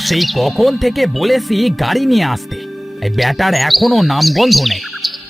সেই কখন থেকে বলেছি গাড়ি নিয়ে আসতে। ব্যাটার এখনও নামগন্ধ নেই।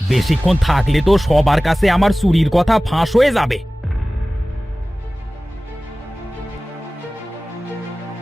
বেশিক্ষণ থাকলে তো সবার কাছে আমার চুরির কথা ফাঁস হয়ে যাবে।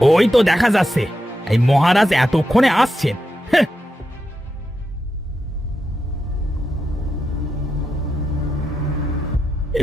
ওই তো দেখা যাচ্ছে। এই মহারাজ এতক্ষণে আসছেন। হ্যাঁ।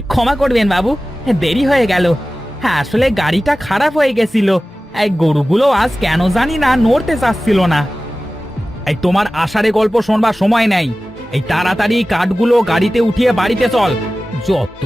ক্ষমা করবেন বাবু, দেরি হয়ে গেল। হ্যাঁ আসলে গাড়িটা খারাপ হয়ে গেছিল। এই গরুগুলো আজ কেন জানি না নড়তে চাচ্ছিল না। এই তোমার আষাঢ়ে গল্প শোনবার সময় নেই। এই তাড়াতাড়ি কাঠগুলো গাড়িতে উঠিয়ে বাড়িতে চল। যত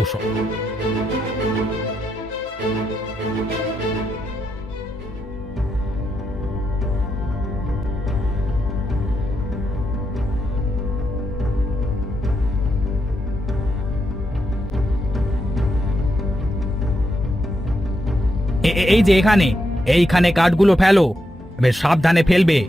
এই যে এখানে। এইখানে কাঠগুলো ফেলো বেশ সাবধানে ফেলবে।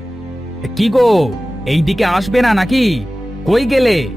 কি গো এই দিকে আসবে না নাকি? কই গেলে?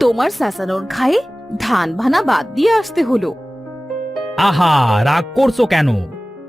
তোমার শাসানোর ঘায়ে ধান ভানা বাদ দিয়ে আসতে হলো। আহা রাগ করছ কেন?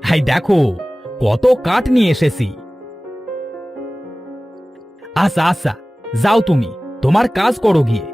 হাই দেখো কত কাঠ নিয়ে এসেছি। আচ্ছা আচ্ছা যাও তুমি তোমার কাজ করো গিয়ে।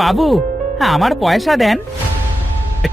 বাবু, আমার পয়সা দেন।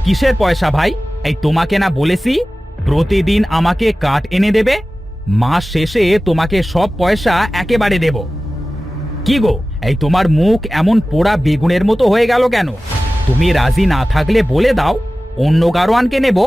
কিসের পয়সা ভাই? এই তোমাকে না বলেছি, প্রতিদিন আমাকে কাঠ এনে দেবে, মাস শেষে তোমাকে সব পয়সা একেবারে দেব। কি গো, এই তোমার মুখ এমন পোড়া বেগুনের মতো হয়ে গেল কেন? তুমি রাজি না থাকলে বলে দাও, অন্য গারোয়ানকে নেব।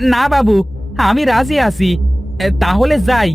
না বাবু, আমি রাজি আছি। তাহলে যাই,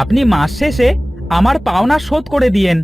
আপনি মাস শেষে আমার পাওনা শোধ করে দিয়েন।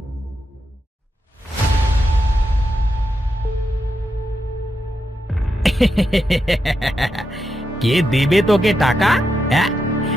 কে দেবে তোকে টাকা? হ্যাঁ?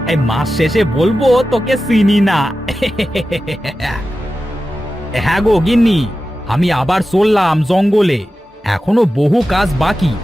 এই মাস শেষে বলব তোকে চিনি না। হ্যাঁ গো গিন্নি, আমি আবার চললাম জঙ্গলে। এখনও বহু কাজ বাকি।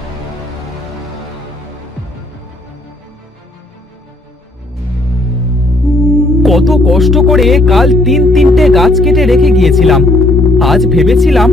কত কষ্ট করে কাল তিন তিনটে গাছ কেটে রেখে গিয়েছিলাম। আজ ভেবেছিলাম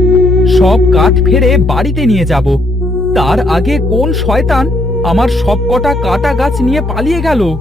সব কাঠ ফেরে বাড়িতে নিয়ে যাব। তার আগে কোন শয়তান আমার সবকটা কাটা গাছ নিয়ে পালিয়ে গেল?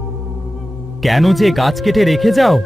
কেন যে গাছ কেটে রেখে যাও?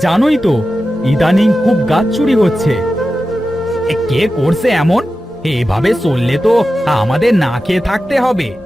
জানোই তো ইদানিং খুব গাছ চুরি হচ্ছে। এ, কে করছে এমন? এভাবে চললে তো আমাদের না খেয়ে থাকতে হবে।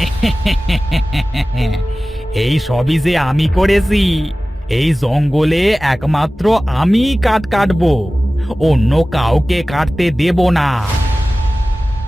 এই সবই যে আমি করেছি এই জঙ্গলে একমাত্র আমি কাঠ কাটবো অন্য কাউকে কাটতে দেব না।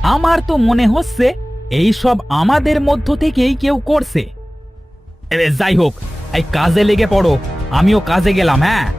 আমার তো মনে হচ্ছে এই সব আমাদের মধ্য থেকেই কেউ করছে। যাই হোক, এই কাজে লেগে পড়ো। আমিও কাজে গেলাম হ্যাঁ?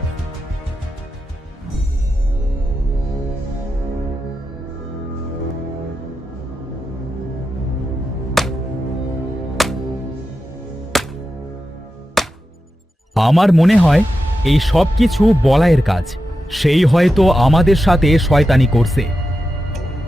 আমার মনে হয় এই সব কিছু বলায়ের কাজ। সেই হয়তো আমাদের সাথে শয়তানি করছে।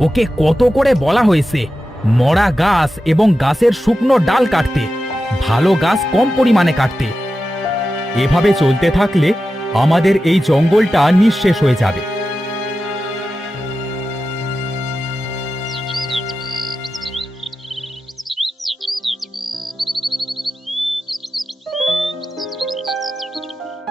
ওকে কত করে বলা হয়েছে? মরা গাছ এবং গাছের শুকনো ডাল কাটতে, ভালো গাছ কম পরিমাণে কাটতে। এভাবে চলতে থাকলে আমাদের এই জঙ্গলটা নিঃশেষ হয়ে যাবে।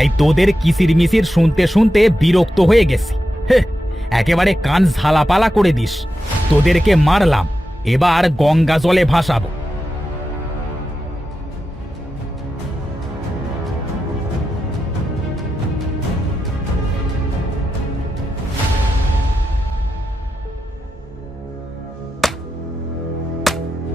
এই তোদের কিসির মিসির শুনতে শুনতে বিরক্ত হয়ে গেছি। একেবারে কান ঝালাপালা করে দিস। তোদেরকে মারলাম, এবার গঙ্গা জলে ভাসাবো।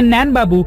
নেন বাবু।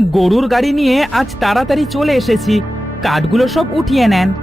গরুর গাড়ি নিয়ে আজ তাড়াতাড়ি চলে এসেছি। কাঠগুলো সব উঠিয়ে নেন।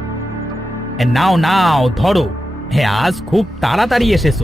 নাও নাও, ধরো। হ্যাঁ আজ খুব তাড়াতাড়ি এসেছ।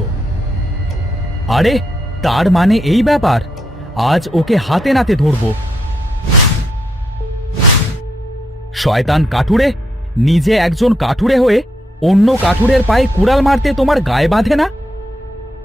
আরে, তার মানে এই ব্যাপার। আজ ওকে হাতে নাতে ধরবো। শয়তান কাঠুরে, নিজে একজন কাঠুরে হয়ে অন্য কাঠুরের পায়ে কুড়াল মারতে তোমার গায়ে বাঁধে না?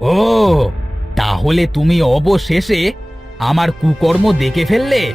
ও, তাহলে তুমি অবশেষে আমার কুকর্ম দেখে ফেললে?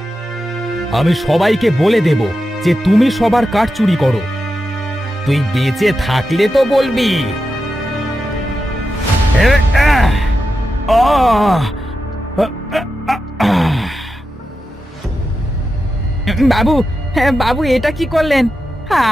আমি সবাইকে বলে দেব যে তুমি সবার কাঠ চুরি করো। তুই বেঁচে থাকলে তো বলবি। বাবু বাবু, এটা কি করলেন?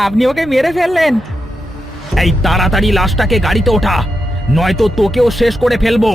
আপনি ওকে মেরে ফেললেন। এই তাড়াতাড়ি লাশটাকে গাড়িতে ওঠা, নয়তো তোকেও শেষ করে ফেলব।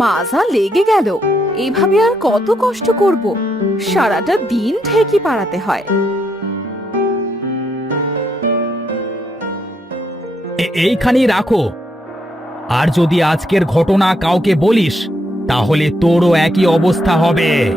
মাজা লেগে গেল। এভাবে আর কত কষ্ট করব? সারাটা দিন ঠেকি পাড়াতে হয়। এ- এইখানেই রাখো। আর যদি আজকের ঘটনা কাউকে বলিস তাহলে তোরও একই অবস্থা হবে।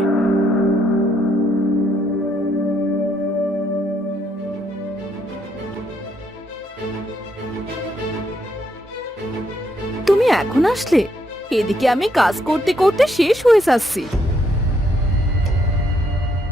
তুমি এখন আসলে এদিকে আমি কাজ করতে করতে শেষ হয়ে যাচ্ছি।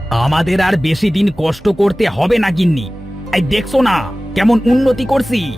আমাদের আর বেশি দিন কষ্ট করতে হবে না গিন্নি। এই দেখছ না কেমন উন্নতি করছি।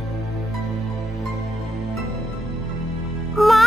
মা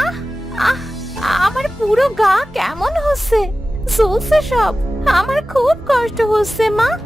আহ, আমার পুরো গা কেমন হচ্ছে? চলছে সব। আমার খুব কষ্ট হচ্ছে মা।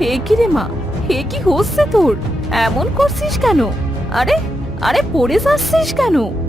হে কি রে মা হে কি হচ্ছে তোর? এমন করছিস কেন? আরে আরে পড়ে যাচ্ছিস কেন?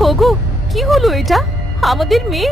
হোগো কি হলো এটা? আমাদের মেয়ে?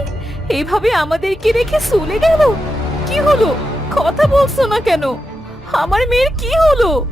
এইভাবে আমাদেরকে রেখে চলে গেল? কি হলো? কথা বলছো না কেন? আমার মেয়ের কি হলো?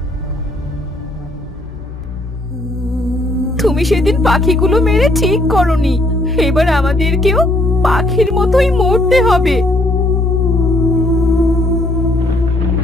তুমি সেদিন পাখিগুলো মেরে ঠিক করনি। এবার আমাদেরকেও পাখির মতোই মরতে হবে।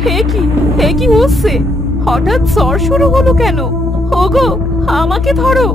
হে কি? হে কি হচ্ছে? হঠাৎ জ্বর শুরু হলো কেন? ওগো আমাকে ধরো।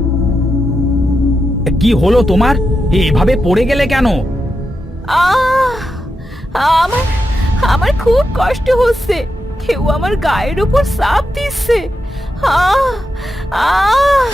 কি হলো তোমার? এভাবে পড়ে গেলে কেন? আহ আমার আমার খুব কষ্ট হচ্ছে। কেউ আমার গায়ের উপর চাপ দিচ্ছে। আহ আহ।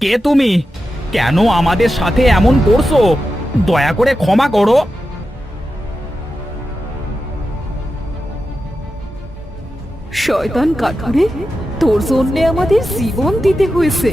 কে তুমি? কেন আমাদের সাথে এমন করছ? দয়া করে ক্ষমা করো। শয়তান কাঠুরে তোর জন্য আমাদের জীবন দিতে হয়েছে।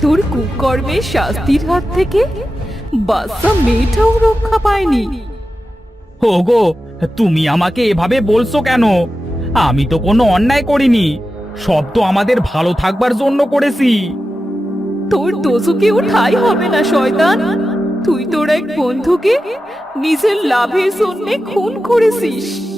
তোর কুকর্মের শাস্তির হাত থেকে বাচ্চা মেয়েটাও রক্ষা পায়নি। ওগো তুমি আমাকে এভাবে বলছো কেন? আমি তো কোনো অন্যায় করিনি। সব তো আমাদের ভালো থাকবার জন্য করেছি। তোর দোষকেও ঠাই হবে না শয়তান। তুই তোর এক বন্ধুকে নিজের লাভের জন্য খুন করেছিস।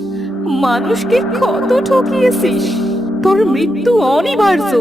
মানুষকে কত ঠকিয়েছিস? তোর মৃত্যু অনিবার্য।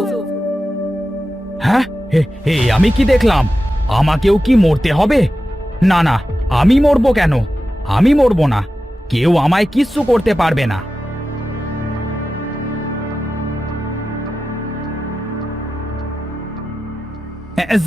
হ্যাঁ? হে হে, আমি কি দেখলাম? আমাকেও কি মরতে হবে? না না, আমি মরবো কেন? আমি মরবো না। কেউ আমায় কিচ্ছু করতে পারবে না।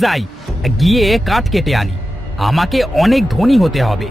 যাই, গিয়ে কাঠ কেটে আনি। আমাকে অনেক ধনী হতে হবে।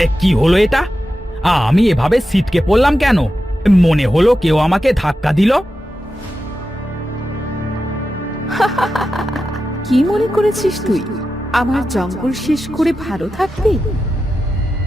এ, কি হলো এটা? আমি এভাবে সিটকে পড়লাম কেন? মনে হলো কেউ আমাকে ধাক্কা দিল। কি মনে করেছিস তুই? আমার জঙ্গল শেষ করে ভালো থাকবি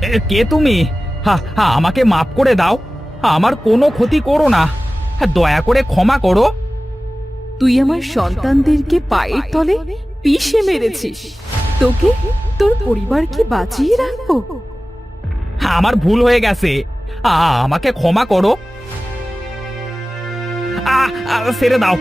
এ, কে তুমি? হা হা আমাকে মাফ করে দাও। আমার কোনো ক্ষতি করো না। দয়া করে ক্ষমা করো। তুই আমার সন্তানদেরকে পায়ের তলে পিষে মেরেছিস। তোকে তোর পরিবারকে বাঁচিয়ে রাখব। আমার ভুল হয়ে গেছে। আ, আমাকে ক্ষমা করো। আ, আ, ছেড়ে দাও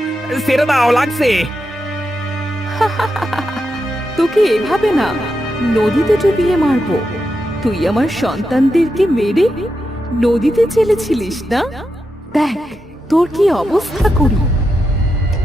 ছেড়ে দাও লাগছে। তোকে এভাবে না নদীতে ডুবিয়ে মারবো। তুই আমার সন্তানদেরকে মেরে নদীতে চেলেছিলিস না? দেখ তোর কি অবস্থা করি?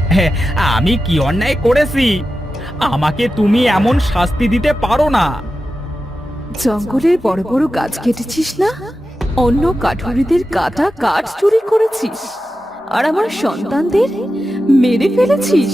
হ্যাঁ, আমি কি অন্যায় করেছি? আমাকে তুমি এমন শাস্তি দিতে পারো না। জঙ্গলের বড় বড় গাছ কেটেছিস না? অন্য কাঠুরিদের কাটা কাঠ চুরি করেছিস? আর আমার সন্তানদের মেরে ফেলেছিস?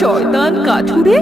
শয়তান কাঠুরে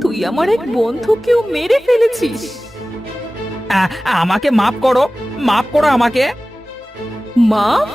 তুই আমার এক বন্ধুকেও মেরে ফেলেছিস। আমাকে মাফ করো মাফ করো আমাকে। মা